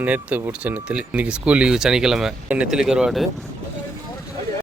வந்து நேற்று பிடிச்ச நெத்திலி. இன்னைக்கு ஸ்கூல் லீவு சனிக்கிழமை. நெத்திலி கருவாடு.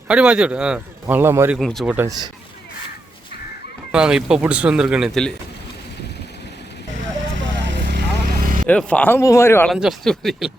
அப்படி மாற்றி விடு ஆ. நல்லா மாதிரி குமிச்சு போட்டாச்சு. நாங்கள் இப்போ பிடிச்சிட்டு வந்திருக்கோம் நெத்திலி. ஏ பாம்பு மாதிரி வளைஞ்சு புரியல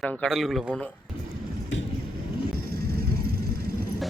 நாங்கள் கடலுக்குள்ளே போனோம்.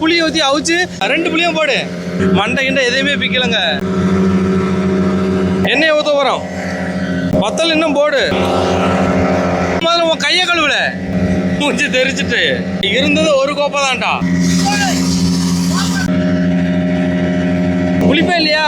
புளியை ஊற்றி அவிச்சு ரெண்டு புளியும் போடு. மண்டை கிண்டை எதையுமே பிக்கலங்க. எண்ணெயை ஊற்ற போகிறோம் வத்தல் இன்னும் போடு. முதல்ல உன் கையை கழுவுல. மூஞ்சி தெரிச்சிட்டு இருந்தது ஒரு கோப்பை தான்டா புளிப்பே இல்லையா?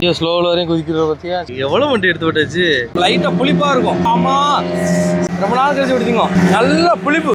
ஐயோ ஸ்லோவில் வரையும் குதிக்கிற பத்தியா? எவ்வளோ வண்டி எடுத்து விட்டாச்சு? லைட்டாக புளிப்பாக இருக்கும். ஆமா. ரொம்ப நாள் கழிச்சு விடுத்தீங்க நல்ல புளிப்பு.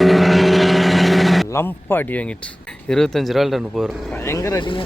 லம்பா அடி வாங்கிட்டு. இருபத்தஞ்சு ரூபாயில் ரெண்டு போகிறோம் பயங்கர அடிங்க.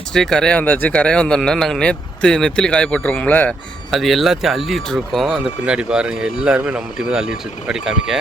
ஃபஸ்ட்டு கரையாக வந்தாச்சு. கரையாக வந்தோன்னா நாங்கள் நேற்று நெத்திலி காய போட்டுருவோம்ல அது எல்லாத்தையும் அள்ளிட்டு இருக்கோம். அந்த பின்னாடி பாருங்கள் எல்லாருமே நம்ம டீம் தான் அள்ளிட்டு இருக்கு. முன்னாடி காமிக்க.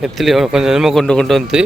நெத்திலி கொஞ்சம் கொஞ்சமாக கொண்டு கொண்டு வந்து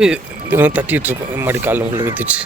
இன்னும் இருக்கோம். மாடி காலில் உள்ள குத்திட்டு.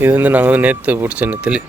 இது வந்து நாங்கள் வந்து நேற்று பிடிச்ச நெத்திலி.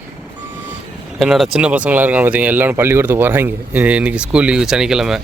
என்னோட சின்ன பசங்களாக இருக்காங்க பார்த்தீங்க எல்லாரும் பள்ளிக்கூடத்துக்கு போகிறாங்க இன்றைக்கி ஸ்கூல் லீவு சனிக்கிழமை.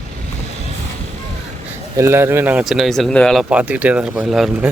எல்லாருமே நாங்கள் சின்ன வயசுலேருந்து வேலை பார்த்துக்கிட்டே தான் இருப்போம் எல்லாருமே.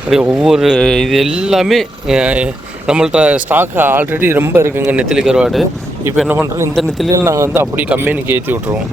அப்படியே ஒவ்வொரு இது எல்லாமே நம்மள்ட்ட ஸ்டாக் ஆல்ரெடி ரொம்ப இருக்குங்க நெத்திலி கருவாடு. இப்போ என்ன பண்ணுறோம் இந்த நெத்திலியில் நாங்கள் வந்து அப்படியே கம்பெனிக்கு ஏற்றி விட்ருவோம்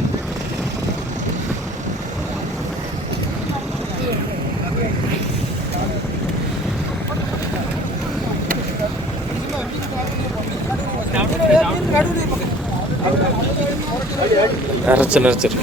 சரி சரி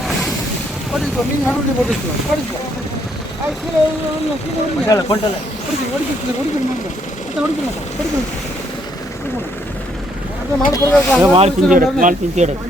மால் பிஞ்சு கிடக்கு மால் பிஞ்சு கிடக்கு.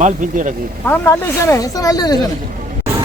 மால் பிஞ்சு கிடக்கு.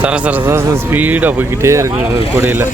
தர தர தர ஸ்பீடாக போய்கிட்டே இருக்கு கொடையில்.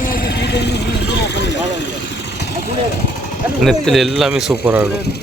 நெத்தில் எல்லாமே சூப்பராக இருக்கும்.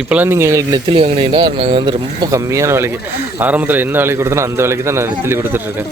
இப்போலாம் நீங்கள் எங்களுக்கு நெத்திலி வாங்கினீங்கன்னா நாங்கள் வந்து ரொம்ப கம்மியான விலைக்கு. ஆரம்பத்தில் என்ன விலைக்கு கொடுத்தனோ அந்த விலைக்கு தான் நான் நெத்திலி கொடுத்துட்ருக்கேன்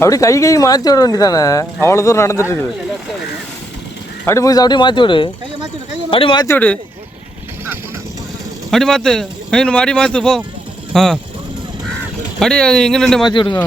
அப்படி கை கை மாற்றி விட வேண்டியதானே அவ்வளோ தூரம் நடந்துட்டு இருக்குது. அப்படி போய் அப்படியே மாற்றி விடு. அப்படி மாற்றி விடு. அடி மாற்று ஐயோ அடி மாற்று போ. ஆ. அடி இங்கே நின்று மாற்றி விடுங்க.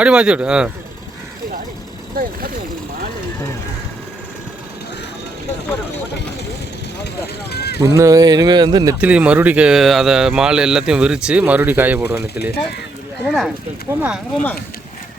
அடி மாற்றி விடு ஆ. இன்னும் இனிமேல் வந்து நெத்திலி மறுபடி அதை மாலை எல்லாத்தையும் விரித்து மறுபடி காய போடுவோம் நெத்திலி.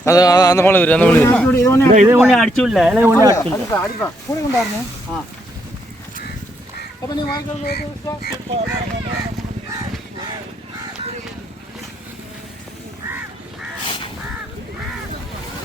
அது அந்த மாலை விரி அந்த மாலை இது அடிச்சு இல்லை அடிச்சு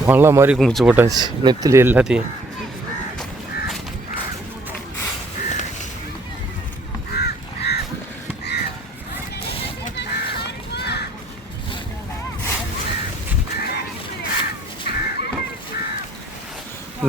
மழை மாதிரி குமிச்சு போட்டாச்சு நெத்திலி எல்லாத்தையும்.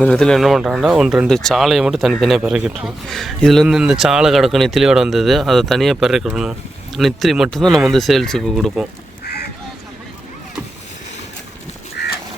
இந்த இடத்துல என்ன பண்ணுறாங்கன்னா ஒன்று ரெண்டு சாலையை மட்டும் தனித்தனியாக பிறக்கிட்டுருக்கும் இதுலேருந்து இந்த சாலை கிடக்கும் நெத்திலியோட வந்தது அதை தனியாக பிறக்கிடணும் நெத்திலி மட்டும்தான் நம்ம வந்து சேல்ஸுக்கு கொடுப்போம்.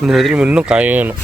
இந்த நெத்திலி இன்னும் காய வேணும்.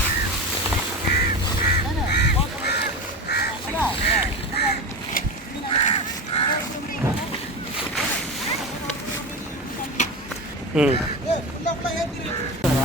ம்.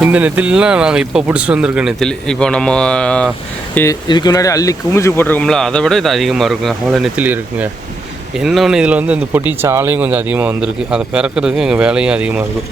இந்த நெத்திலாம் நாங்கள் இப்போ பிடிச்சிட்டு வந்திருக்க நெத்திலி. இப்போ நம்ம இதுக்கு முன்னாடி அள்ளி குமிச்சு போட்டிருக்கோம்ல அதை விட இது அதிகமாக இருக்குங்க. அவ்வளோ நெத்திலி இருக்குங்க. என்ன ஒன்று இதில் வந்து இந்த பொட்டி சாலையும் கொஞ்சம் அதிகமாக வந்திருக்கு. அதை பிறக்கிறதுக்கு எங்கள் வேலையும் அதிகமாக இருக்கும்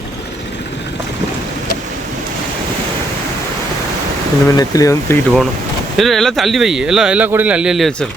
இனிமேல் நெத்திலி வந்து தூக்கிட்டு போகணும். இல்லை எல்லாத்தையும் அள்ளி வை. எல்லா எல்லா கூடையிலும் அள்ளி அள்ளி வச்சிரு.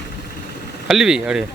அள்ளி வை அப்படியே.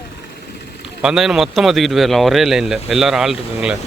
வந்தாங்கன்னா மொத்தமாக தூக்கிட்டு போயிடலாம். ஒரே லைனில் எல்லாரும் ஆள் இருக்குங்களே.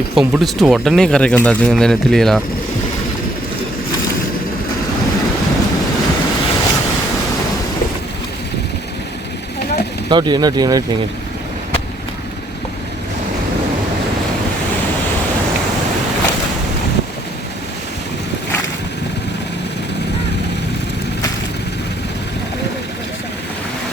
இப்போ பிடிச்சிட்டு உடனே கரைக்கு வந்தாச்சுங்க இந்த நெத்திலியெல்லாம். நோட்டி நோட்டி நோட்டி நீங்கள்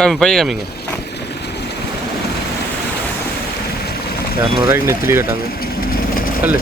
காமி பைய காமிங்க இரநூறுவாய்க்கு நெத்திலி கேட்டாங்க அல்லு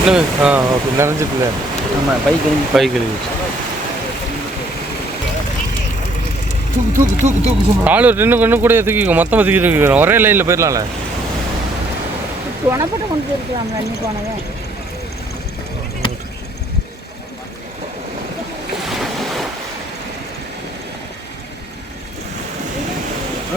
என்ன ஆ ஓகே நிறைஞ்சிட்டுல ஆமாம் பைக் பை கழுவி தூக்கு தூக்கு தூக்கு தூக்கு ஆளு இன்னும் இன்னும் கூட தூக்கிக்கோ மொத்தமாக தூக்கி ஒரே லைனில் போயிடலாம்ல துணப்பட்டு கொண்டு போயிருக்கலாம்ல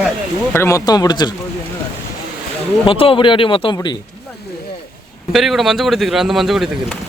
அப்படியே மொத்தம் பிடிச்சிரு மொத்தம் பிடி அப்படியே மொத்தம் பிடி. பெரிய கூட மஞ்சள் கொடி தூக்கிறேன் அந்த மஞ்சள் கொடி தூக்கிறேன்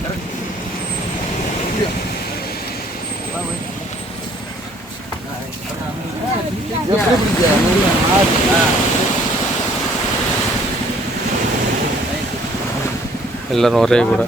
எல்லாரும் ஒரே கூட.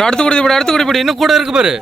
அடுத்து குடி இப்படி அடுத்து குடி இப்படி இன்னும் கூட இருக்கு பாரு.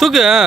தூக்கு ஆ.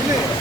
எங்க ஏதோ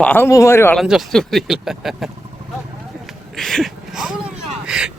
பாம்பு மாதிரி வளைஞ்சு வளைஞ்சு புரியல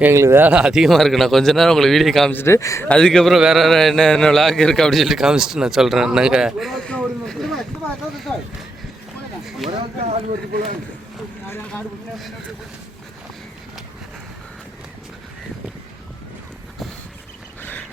எங்களுக்கு வேலை அதிகமாக இருக்குது நான் கொஞ்ச நேரம் உங்களுக்கு வீடியோ காமிச்சிட்டு அதுக்கப்புறம் வேற வேற என்ன என்ன விளாக் இருக்குது அப்படின்னு சொல்லிட்டு காமிச்சிட்டு நான் சொல்கிறேன் என்னங்க.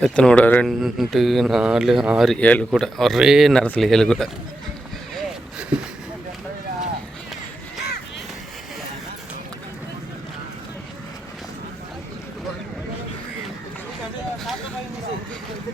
எத்தனை கூட? ரெண்டு நாலு ஆறு ஏழு கூட. ஒரே நேரத்தில் ஏழு கூட.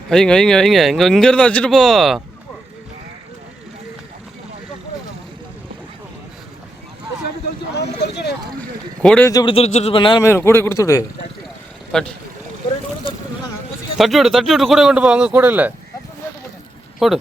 வைங்க வைங்க வைங்க இங்கே இங்கேருந்து வச்சுட்டு போ. கூட வச்சு இப்படி துளிச்சுட்டு இருப்பேன் நேரம் ஆயிரும். கூட கொடுத்து விடு. தட்டி. தட்டி விடு தட்டி விட்டு கூட கொண்டு போ. அங்கே கூட இல்லை. போடு.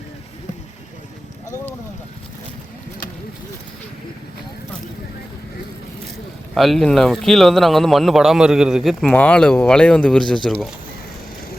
அல்லி நம்ம கீழே வந்து நாங்கள் வந்து மண் படாமல் இருக்கிறதுக்கு மாலை வலையை வந்து விரிச்சு வச்சுருக்கோம்.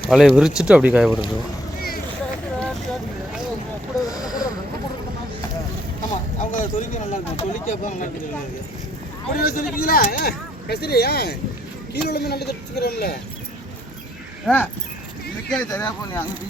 வலையை விரிச்சிட்டு அப்படி காய போட்டுருக்கோம்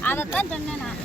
அதைத்தான் சொன்னேன் நான்.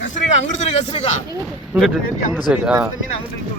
கசரிக்கா அங்கிட்டு கசரிக்கா இங்கிட்டு இந்த சைடு ஆ. மீன் அங்கிட்டு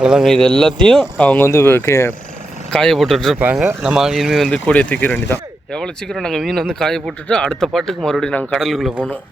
அவ்வளோதாங்க இது எல்லாத்தையும் அவங்க வந்து கே- காய இருப்பாங்க நம்ம இனிமேல் வந்து கூடிய தூக்கிற வேண்டியதான் எவ்வளோ சீக்கிரம் நாங்கள் மீன் வந்து காய போட்டுட்டு அடுத்த பாட்டுக்கு மறுபடியும் நாங்கள் கடலுக்குள்ளே போகணும்.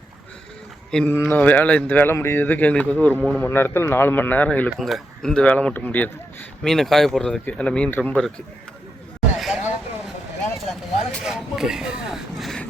இன்னும் வேலை இந்த வேலை முடியறதுக்கு எங்களுக்கு வந்து ஒரு மூணு மணி நேரத்தில் நாலு மணி நேரம் இழுக்குங்க. இந்த வேலை மட்டும் முடியாது. மீனை காய போடுறதுக்கு அந்த மீன் ரொம்ப இருக்குது ஓகே.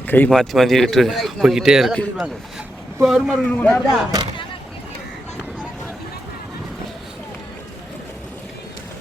கை மாற்றி மாற்றிக்கிட்டு போய்கிட்டே இருக்குது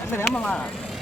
இப்போ வருமா இருக்கணும்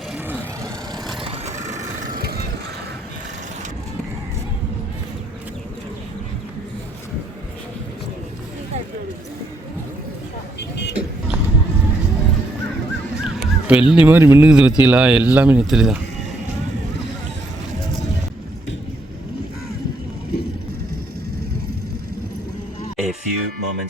வெள்ளி மாதிரி மின்னுக்குது பற்றிங்களா எல்லாமே நெத்திலி தான்.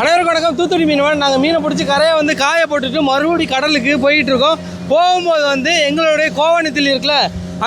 அனைவருக்கும் வணக்கம். தூத்துக்குடி மீனவன் நாங்கள் மீனை பிடிச்சி கரையை வந்து காய போட்டுட்டு மறுபடி கடலுக்கு போயிட்டு இருக்கோம். போகும்போது வந்து எங்களுடைய கோவணத்தில் இருக்குல்ல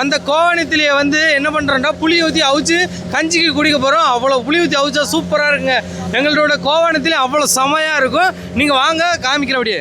அந்த கோவணத்திலேயே வந்து என்ன பண்ணுறோம்னா புளி ஊற்றி அவிச்சு கஞ்சிக்கு குடிக்க போகிறோம் அவ்வளோ புளி ஊற்றி அவிச்சா சூப்பராக இருக்குங்க. எங்களோட கோவணத்திலே அவ்வளோ செமையாக இருக்கும். நீங்கள் வாங்க காமிக்கிற அப்படியே.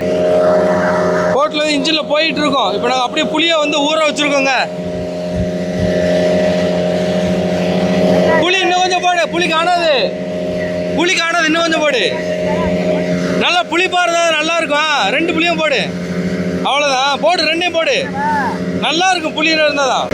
போட்டில் வந்து இன்ஜினில் போயிட்டு இருக்கோம். இப்போ நாங்கள் அப்படியே புளியை வந்து ஊற வச்சுருக்கோங்க. புளி இன்னும் கொஞ்சம் போடு. புளி காணாது. புளி காணாது இன்னும் கொஞ்சம் போடு. நல்லா புளிப்பா நல்லா இருக்கும். ரெண்டு புளியும் போடு. அவ்வளோதான் போடு ரெண்டையும் போடு. நல்லா இருக்கும் புளி இருந்தால் தான்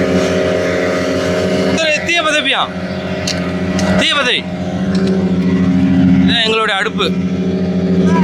தீய பதவியா? தீய பதவி. இதுதான் எங்களுடைய அடுப்பு.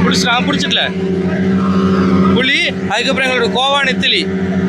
பிடிச்சிட்டான் பிடிச்சிட்டல. புளி அதுக்கப்புறம் எங்களோட கோவா நெத்திலி.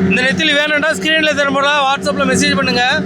இந்த நெத்திலி வேணும்டா ஸ்க்ரீனில் தரும்போது வாட்ஸ்அப்பில் மெசேஜ் பண்ணுங்கள்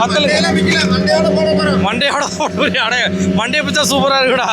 வத்தலுக்கு மண்டையோட போட்டு அடைய மண்டையை பிச்சா சூப்பராக இருக்குடா.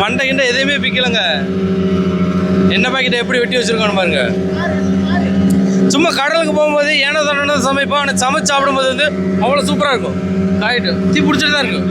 மண்டை கிண்ட எதையுமே பிக்கலைங்க என்ன பாக்கெட்டை எப்படி வெட்டி வச்சிருக்கானு பாருங்க. சும்மா கடலுக்கு போகும்போது ஏனோ தானோ சமைப்போம் ஆனால் சமைச்சு சாப்பிடும்போது வந்து அவ்வளோ சூப்பராக இருக்கும். காயிட்டு தீ பிடிச்சிட்டு தான் இருக்கும்.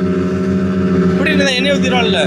இப்படி இருந்தால் எண்ணெய் ஊற்றிடுவான்ல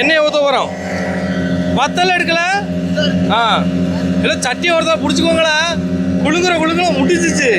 எண்ணெய் ஊற்ற போகிறோம் வத்தல் எடுக்கல? ஆ. இல்லை சட்டி ஒருத்தா பிடிச்சிக்கோங்களா. குழுங்குற குழுங்குற முடிச்சிச்சு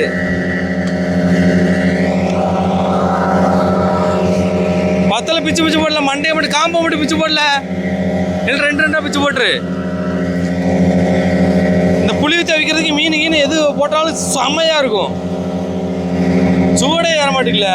வத்தலை பிச்சு பிச்சு போடல. மண்டையை மட்டும் காம்போ மட்டும் பிச்சு போடல. இல்லை ரெண்டு ரெண்டா பிச்சு போட்டுரு. இந்த புளி வச்சு வைக்கிறதுக்கு மீன் கீன் எது போட்டாலும் செம்மையாக இருக்கும். சூடே ஏற மாட்டேங்கல.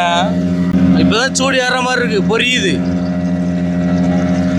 இப்போதான் சூடு ஏற மாதிரி இருக்கு. பொரியுது.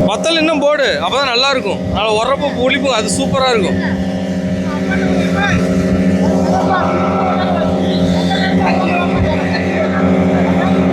வத்தல் இன்னும் போடு. அப்போ தான் நல்லாயிருக்கும். அதில் உரப்பு புளிப்பு அது சூப்பராக இருக்கும்.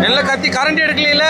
நல்ல கத்தி கரண்ட் எடுக்கலையில?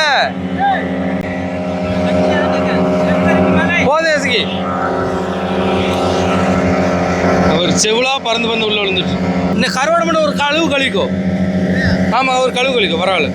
போதேசிக்கு ஒரு செவிலா பறந்து பறந்து உள்ள விழுந்துட்டு. இந்த கருவாடு மட்டும் ஒரு கழுவு கழிக்கும் ஆமாம் ஒரு கழுவு கழிக்கும் பரவாயில்ல.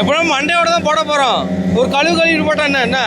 எப்படியும் மண்டையோட தான் போட போகிறோம் ஒரு கழுவு கழுவிட்டு போட்டா என்ன என்ன?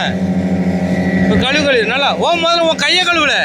ஒரு கழுவு கழுவி நல்லா ஓ முதல்ல உன் கையை கழுவுல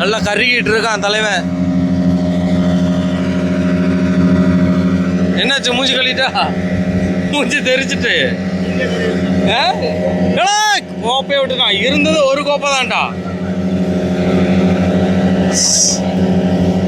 நல்லா கருகிட்டு இருக்கான் தலைவன். என்னாச்சு மூஞ்சி கழிட்டா மூஞ்சி தெரிச்சிட்டு கோப்பையை விட்டுக்கான் இருந்தது ஒரு கோப்பை தான்டா.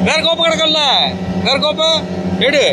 வேற கோப்பை கிடக்கல வேற கோப்பை எடு.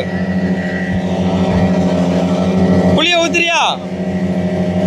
புளிய ஊத்துறியா?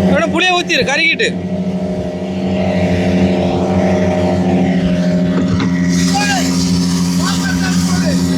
வேணா புளிய ஊத்திரு கருகிட்டு.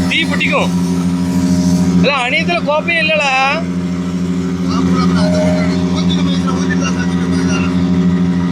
தீ பிடிக்கும். இல்ல அணியத்துல கோப்பையும் இல்லல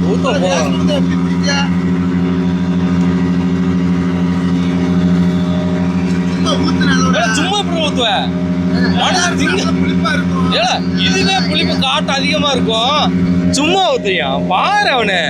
ஊத்தும் போதும் சும்மா இப்படி ஊத்துவ? இதுவே புளிப்பு காட்டு அதிகமா இருக்கும். சும்மா ஊத்துறியா? பாரு அவனு.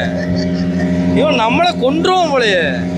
இவன் நம்மளை கொன்றுவோம் போலயே.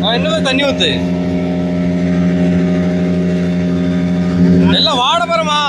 என்ன இன்னும் தண்ணி ஊத்து. எல்லாம் வாட போறமா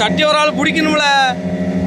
சட்டி ஒரு ஆள் பிடிக்கணும்ல.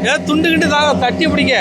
ஏதோ துண்டு கிண்டு தாங்க தட்டி பிடிக்க.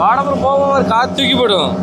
வாடப்புறம் போவோம் காத்து தூக்கி போயிடும்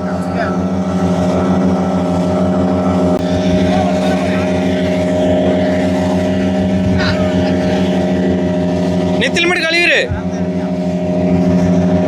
நெத்தில மட்டும் கழுவிரு.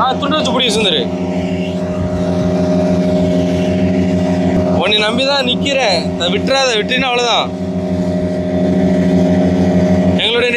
ஆ துண்டு வச்சு பிடிக்க சுந்தரு. உன்னை நம்பி தான் நிற்கிறேன் விட்டுறாத விட்டுன்னு அவ்வளோதான்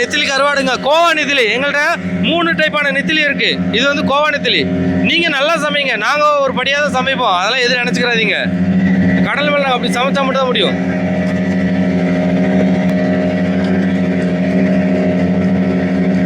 நெத்திலி கருவாடுங்க. கோவா நெத்திலி. எங்கள்கிட்ட மூணு டைப்பான நெத்திலி இருக்கு. இது வந்து கோவா நெத்திலி. நீங்க நல்லா சமைங்க. நாங்க ஒரு படியாக தான் சமைப்போம். அதெல்லாம் எதுவும் நினைச்சுக்கிறாதீங்க கடல் வெள்ளம் அப்படி சமைச்சா மட்டும் தான் முடியும்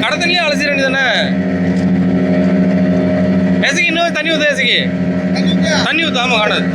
அலசி அலசிட வேண்டியதானே ஏசிக்கு இன்னும் தண்ணி ஊற்று ஏசிக்கு? தண்ணி ஊத்து ஆமா காணாது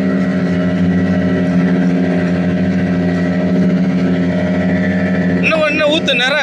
இன்னும் இன்னும் ஊத்து நிற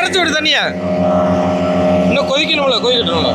இறச்சி விடு தண்ணியா. இன்னும் கொதிக்கணும்ல கொதிக்கட்டும்ல.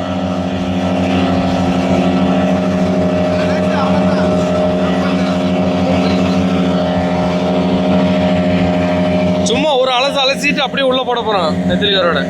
சும்மா ஒரு அலசு அலசிட்டு அப்படியே உள்ள போட போறோம் நெத்திரிக்காரோட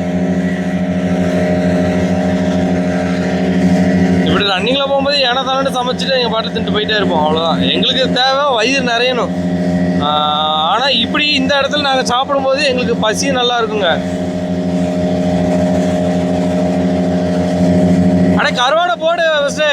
இப்படி ரன்னிங்கில் போகும்போது ஏன்னா தானே சமைச்சிட்டு எங்கள் பாட்டு தின்ட்டு போயிட்டே இருப்போம். அவ்வளோதான் எங்களுக்கு தேவை வயிறு நிறையணும். ஆனால் இப்படி இந்த இடத்துல நாங்கள் சாப்பிடும்போது எங்களுக்கு பசி நல்லா இருக்குங்க. கருவாடை போடு ஃபஸ்ட்டு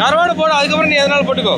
கருவாடை போடு அதுக்கப்புறம் நீ எதனால போட்டுக்கோ.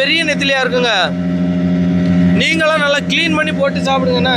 பெரிய நெத்திலியா இருக்குங்க. நீங்களாம் நல்லா க்ளீன் பண்ணி போட்டு சாப்பிடுங்கண்ணே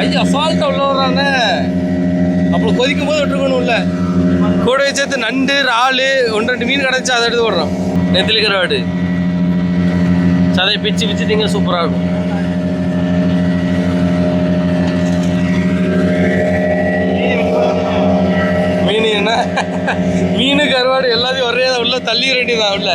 கை அசால்ட்டா உள்ள வர்றானே. அப்புறம் கொதிக்கும் போது விட்டுருக்கணும் உள்ள கூட சேர்த்து நண்டு இறாலு ஒன்று ரெண்டு மீன் கிடச்சி அதை எடுத்து விடுறோம் நெத்திலி கருவாடு சதையை பிச்சு பிச்சு திங்க சூப்பராக இருக்கும். மீன் என்ன? மீன் கருவாடு எல்லாத்தையும் ஒரே உள்ள தள்ளி வேண்டியதான் உள்ள.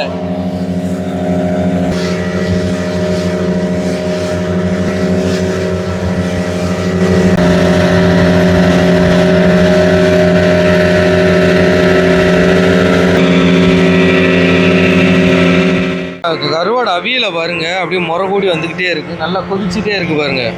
கருவாடு அவியல பாருங்க அப்படியே முறை கூடி வந்துக்கிட்டே இருக்குது நல்லா கொதிச்சுட்டே இருக்குது பாருங்கள்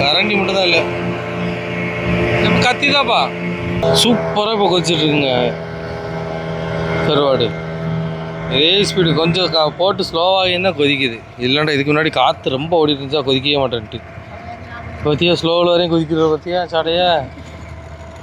கரண்டி மட்டும் தான் இல்லை. நம்ம கத்தி தான்ப்பா சூப்பராக இப்போ கொதிச்சுட்டு இருக்குங்க. கருவாடு இதே ஸ்பீடு கொஞ்சம் கா- போட்டு ஸ்லோவாக தான் கொதிக்குது. இல்லைண்டா இதுக்கு முன்னாடி காற்று ரொம்ப ஓடி இருந்துச்சா கொதிக்கவே மாட்டேன்ட்டு. பார்த்தியா ஸ்லோவில் வரையும் கொதிக்கிறத பார்த்தியா சாடையா?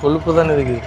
கொழுப்பு தானே இருக்குது.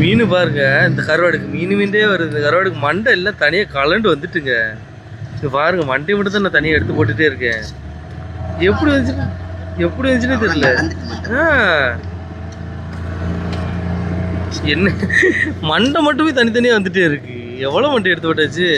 மீன் பாருங்க. இந்த கருவாடுக்கு மீன் மீண்டே வருது. இந்த கருவாடுக்கு மண்டை எல்லாம் தனியாக கலண்டு வந்துட்டுங்க. இது பாருங்க மண்டை மட்டும் தான் நான் தனியாக எடுத்து போட்டுட்டே இருக்கேன். எப்படி வந்துச்சு எப்படி வந்துச்சுன்னே தெரியல. ஆ. என்ன? மண்டை மட்டுமே தனித்தனியாக வந்துட்டே இருக்கு. எவ்வளோ மண்டை எடுத்து போட்டாச்சு?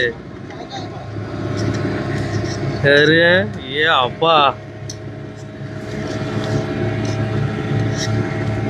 ஏ அப்பா.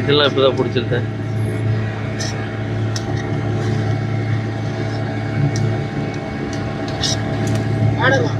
இதெல்லாம் இப்போதான் பிடிச்சிருக்கேன் ஆடுமா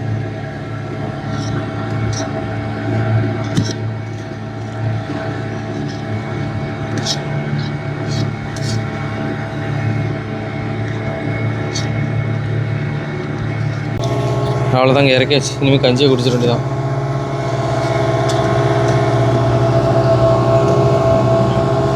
அவ்வளோதாங்க இறக்கியாச்சு. இனிமேல் கஞ்சியை குடிச்சிட வேண்டியதான்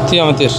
தீயாமத்தீர்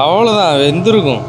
அவ்வளோதான் வெந்திருக்கும்.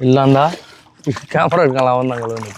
இல்லாண்டா கேமரா இருக்கலாம் அவன் தான் கழுவு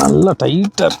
நல்லா டைட்டாக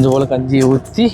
கொஞ்சம் போல் கஞ்சியை ஊற்றி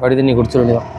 வடி தண்ணி குடிச்சிட வேண்டியதான்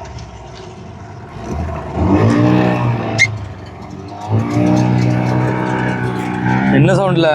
என்ன சவுண்டில்?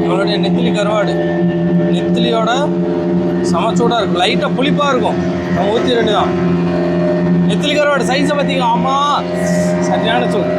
நம்மளுடைய நெத்திலி கருவாடு. நெத்திலியோட சமச்சூடாக இருக்கும். லைட்டாக புளிப்பாக இருக்கும். நம்ம ஊற்றி ரெண்டு தான் நெத்திலி கருவாடு சைஸை பார்த்தீங்கன்னா ஆமாம் சரியான சொல்.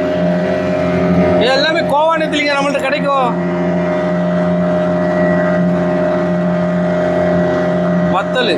இது எல்லாமே கோவா நெத்திலிங்க நம்மள்ட்ட கிடைக்கும். வத்தல்.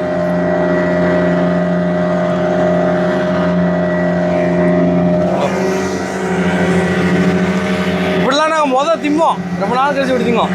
இப்படிலாம் நாங்கள் மொதல் திம்போம். ரொம்ப நாள் கழிச்சு இப்படி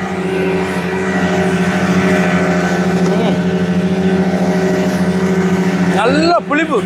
நல்ல புளிப்பு.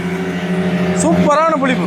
சூப்பரான புளிப்பு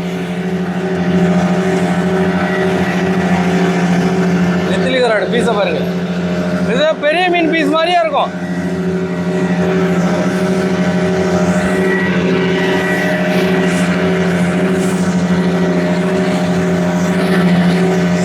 நெத்திலி கராடு பீஸை பாருங்க. இது பெரிய மீன் பீஸ் மாதிரியே இருக்கும்.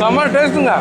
செம்ம டேஸ்ட்டுங்க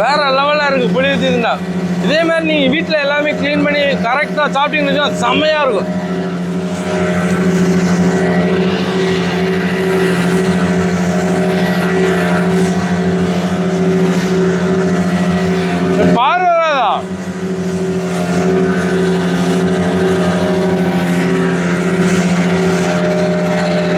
வேற லெவலில் இருக்குது புளி ஊற்றிருந்தா இதே மாதிரி நீங்கள் வீட்டில் எல்லாமே க்ளீன் பண்ணி கரெக்டாக சாப்பிட்டீங்கன்னு வச்சுக்கோங்க, செம்மையா இருக்கும்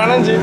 நனைஞ்சு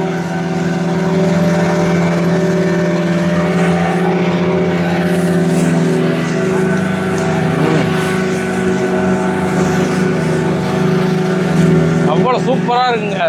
அவ்வளோ சூப்பராக இருக்குங்க.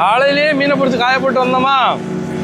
காலையிலேயே மீனை பிடிச்சி காய போட்டு வந்தோமா?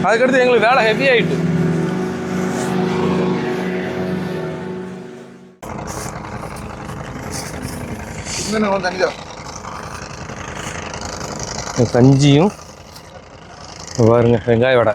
அதுக்கடுத்து எங்களுக்கு வேலை ஹெவி தான் கஞ்சியும் பாருங்க வெங்காய வடை.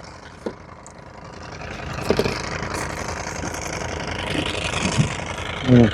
ம்.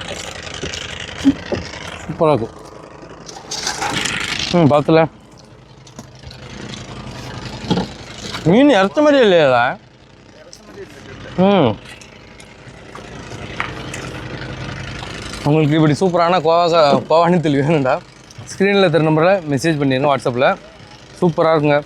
சூப்பராக இருக்கும் ம் பார்த்துல. மீன் இறச்ச மாதிரி இல்லையா ம். உங்களுக்கு இப்படி சூப்பரான கோவா கோவானத்தில் வேணும்டா. ஸ்க்ரீனில் தெரிய நம்பரில் மெசேஜ் பண்ணிடுங்க வாட்ஸ்அப்பில் சூப்பராக இருக்குங்க.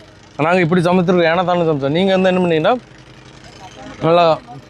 நாங்கள் இப்படி சமைச்சிருக்கோம் ஏன்னா தானே சமைச்சோம். நீங்கள் வந்து என்ன பண்ணீங்கன்னா நல்லா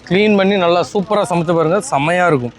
க்ளீன் பண்ணி நல்லா சூப்பராக சமைச்சு பாருங்கள் செம்மையாக இருக்கும்.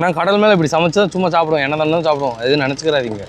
நான் கடல் மேலே இப்படி சமைச்சா சும்மா சாப்பிடுவோம் என்ன தான் சாப்பிடுவோம். எதுவும் நினச்சிக்கிறாதீங்க.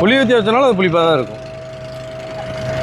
புளி ஊற்றி வச்சனால அது புளிப்பாக தான் இருக்கும்.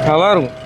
நல்லா இருக்கும்.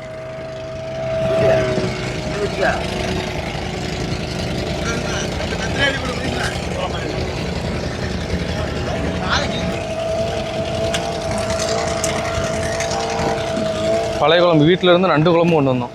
பழைய குழம்பு. வீட்டில் இருந்து நண்டு குழம்பு கொண்டு வந்தோம்.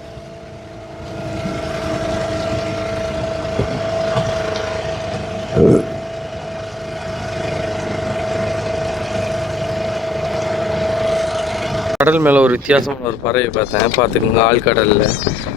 கடல் மேலே ஒரு வித்தியாசமான ஒரு பறவை பார்த்தேன். பார்த்துக்கோங்க ஆழ்கடலில்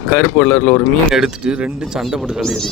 கருப்பு கலரில் ஒரு மீன் எடுத்துட்டு ரெண்டும் சண்டை போட்டு கலையுது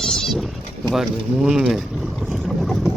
பாருங்க மூணுமே.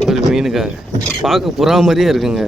ஒரு மீனுக்காக. பார்க்க புறா மாதிரியே இருக்குங்க.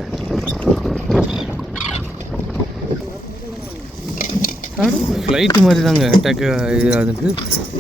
ஃப்ளைட்டு மாதிரி தாங்க டக்கு இது அதுக்கு.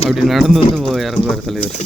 அப்படி நடந்து வந்து இறங்குவார் தலைவர்.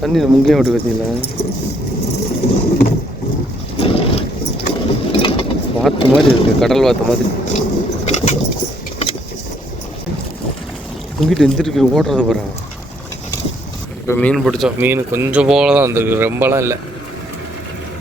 தண்ணியில் முங்கிய விட்டு பார்த்தீங்களா வாத்து மாதிரி இருக்கு கடல் வாத்து மாதிரி. முங்கிட்டு எந்திரிக்கிற ஓடுறத பாருங்க இப்போ மீன் பிடிச்சோம். மீன் கொஞ்சம் போல தான் வந்திருக்கு. ரொம்பலாம் இல்லை.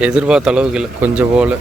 எதிர்பார்த்த அளவுக்கு இல்லை. கொஞ்சம் போல.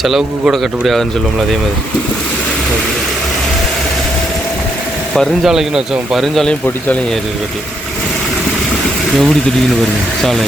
செலவுக்கு கூட கட்டுப்படி ஆகுதுன்னு சொல்லுவோம்ல அதே மாதிரி. பருஞ்சாலைக்குன்னு வச்சோம். பருஞ்சாலையும் பொடிச்சாலையும் ஏறி கட்டி எப்படி திடீர்னு பாருங்க சாலை.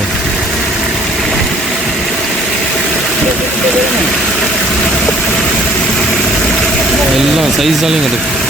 எல்லாம் சைஸாலையும் கிடைக்கும்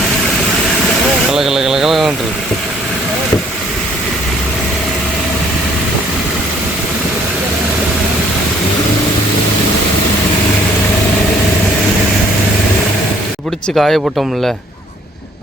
கல கல கல கலன்ட்டு இருக்கு. பிடிச்சி காய போட்டோம்ல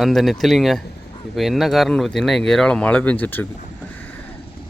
அந்த நெத்திலிங்க. இப்போ என்ன காரணம்னு பார்த்தீங்கன்னா எங்கள் ஏரியாவில் மழை பெஞ்சிட்ருக்கு.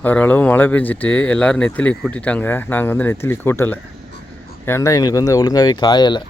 ஓரளவு மழை பெஞ்சிட்டு எல்லோரும் நெத்திலி கூட்டிட்டாங்க. நாங்கள் வந்து நெத்திலி கூட்டலை. ஏன்டா எங்களுக்கு வந்து ஒழுங்காகவே காயலை.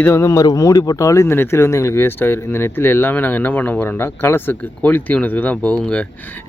இதை வந்து மறு மூடி போட்டாலும் இந்த நெத்தில் வந்து எங்களுக்கு வேஸ்ட் ஆகிடும் இந்த நெத்தில் எல்லாமே நாங்கள் என்ன பண்ண போகிறோம்டா கலசுக்கு கோழி தீவனத்துக்கு தான் போகுங்க.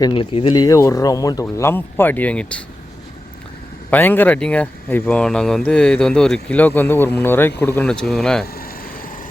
எங்களுக்கு இதுலேயே ஒரு அமௌண்ட் லம்பாக அடி வாங்கிட்டு. பயங்கர அடிங்க. இப்போ நாங்கள் வந்து இது வந்து ஒரு கிலோவுக்கு வந்து ஒரு முந்நூறுரூவாய்க்கு கொடுக்குறோன்னு வச்சுக்கோங்களேன்.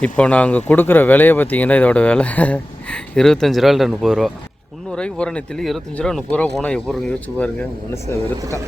இப்போ நாங்கள் கொடுக்குற விலையை பார்த்தீங்கன்னா இதோட விலை இருபத்தஞ்சி ரூபா இல்லை முப்பது ரூபா. முந்நூறுரூவாய்க்கு போகிற நெத்திலி இருபத்தஞ்சி ரூபா முப்பது ரூபா போனால் எப்படி யோசிச்சு பாருங்கள் மனுஷன் வெறுத்துட்டான்.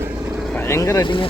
பயங்கர அடிங்க.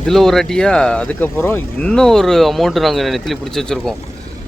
இதில் ஒரு அடியா அதுக்கப்புறம் இன்னும் ஒரு அமௌண்ட்டு நாங்கள் நெத்திலி பிடிச்சி வச்சுருக்கோம்.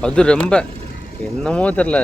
அது ரொம்ப என்னமோ தெரில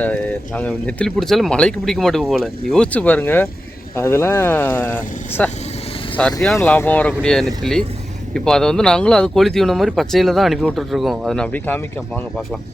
நாங்கள் நெத்திலி பிடிச்சாலும் மலைக்கு பிடிக்க மாட்டேங்க போல். யோசிச்சு பாருங்கள் அதெல்லாம் ச சரியான லாபம் வரக்கூடிய நெத்திலி. இப்போ அதை வந்து நாங்களும் அது கோழி தீவனம் மாதிரி பச்சையில் தான் அனுப்பி விட்டுட்ருக்கோம் அதை நான் அப்படியே காமிக்க வாங்க பார்க்கலாம்.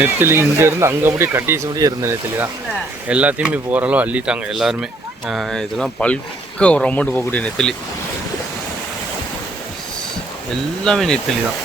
நெத்திலி இங்கேருந்து அங்கே அப்படியே கட்டிச்சு முடியே இருந்த நெத்திலி தான். எல்லாத்தையுமே இப்போ ஓரளவு அள்ளிட்டாங்க எல்லாருமே. இதெல்லாம் பல்க ஒரு அமௌண்ட் போகக்கூடிய நெத்திலி. எல்லாமே நெத்தலி தான்.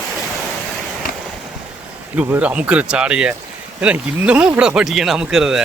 இது பேர் அமுக்குற சாடைய. ஏன்னா இன்னமும் விட மாட்டீங்கன்னு அமுக்கிறத.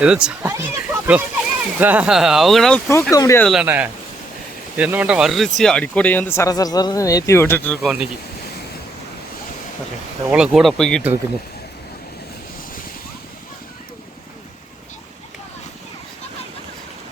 ஏதோ சா- அவங்களால தூக்க முடியாதுல்லண்ணே என்ன பண்ணுற வரிசை அடிக்கொடையை வந்து சர சர சரன்னு ஏற்றி விட்டுட்டு இருக்கோம் இன்னைக்கு. எவ்வளோ கூட போய்கிட்டு இருக்குன்னு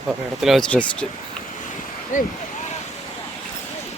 ஒரு இடத்துல வச்சு ரெஸ்ட்டு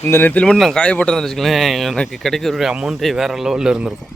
இந்த நேரத்தில் மட்டும் நான் காய போட்டேன்னு வச்சுக்கலேன் எனக்கு கிடைக்கிற அமௌண்ட்டே வேறு லெவலில் இருந்திருக்கும்.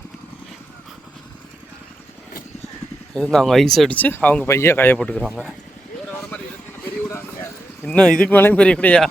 இது அவங்க ஐஸ் அடித்து அவங்க பையன் காய போட்டுக்கிறாங்க. இன்னும் இதுக்கு மேலேயும் பெரிய கூடையா?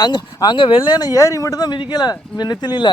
அங்கே அங்கே வெள்ளையான ஏரி மட்டும் தான் மிதிக்கல நெத்திலியில்.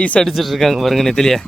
ஐஸ் அடிச்சிட்டு இருக்காங்க பாருங்கள் நெத்திலியை.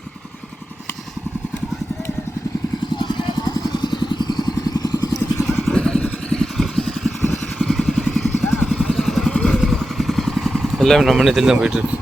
எல்லாமே நம்ம நெத்திலி தான் போயிட்டுருக்கு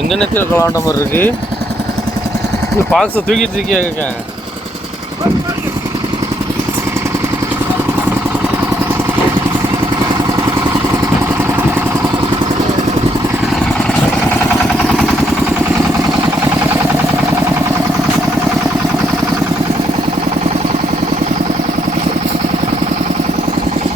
எங்கள் நேரத்தில் நெத்தில கலாண்ட மாதிரி இருக்குது பாக்ஸை தூக்கிட்டு இருக்கியா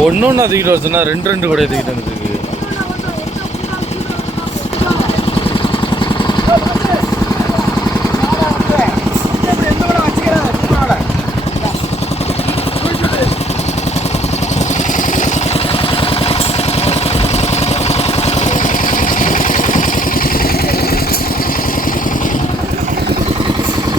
ஒன்று ஒன்று தூக்கிட்டு வர ரெண்டு ரெண்டு கூட தூக்கிட்டு வந்துருக்கு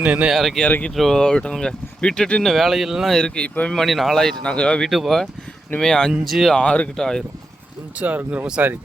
மீன் என்ன இறக்கி இறக்கிட்டு விட்டோங்க விட்டுட்டு இன்னும் வேலையெல்லாம் இருக்குது இப்போவே மணி நாலாயிட்டு. நாங்கள் வீட்டுக்கு போக இனிமேல் அஞ்சு ஆறு கிட்ட ஆயிரும். அஞ்சு ஆறுங்கிறோம் சாரி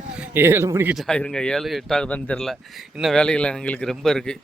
ஏழு மணிக்கிட்ட ஆயிருங்க. ஏழு எட்டாகுதான்னு தெரில இன்னும் வேலைகள் எங்களுக்கு ரொம்ப இருக்குது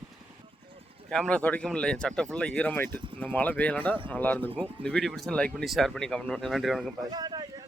கேமரா துடைக்க முடியல. என் சட்டை ஃபுல்லாக ஈரமாயிட்டு. இந்த மழை பெய்யலடா. நல்லா இருந்திருக்கும். இந்த வீடியோ பிடிச்சா லைக் பண்ணி ஷேர் பண்ணி கமெண்ட் பண்ணுங்க நன்றி வணக்கம். பாய்